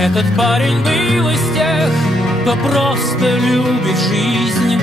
Этот парень был из тех, кто просто любит жизнь.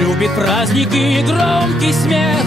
Любит праздники и громкий смех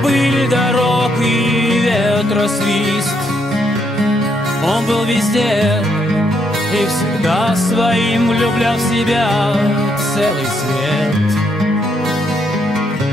Пыль дорог и ветросвист. Он был везде и всегда своим влюблял в себя целый свет.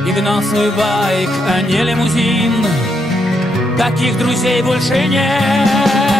И гнал свой байк, а не лимузин Таких друзей больше нет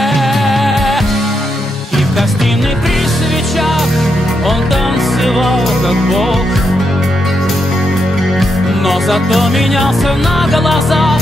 Но зато менялся на глазах.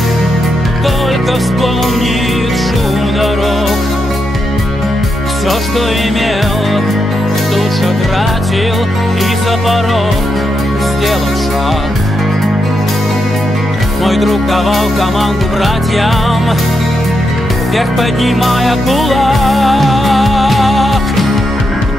Только вспомнит шум дорог. Все, что имел, тут же тратил И за порог сделал шаг. Мой друг давал команду братьям Вверх поднимая кулак.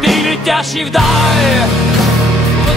Ты летящий вдаль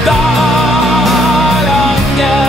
Вдаль, ангел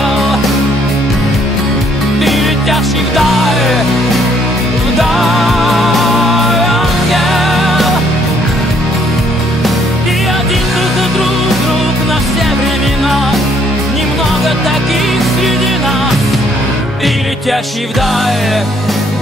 летящий вдаль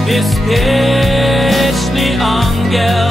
беспечный ангел.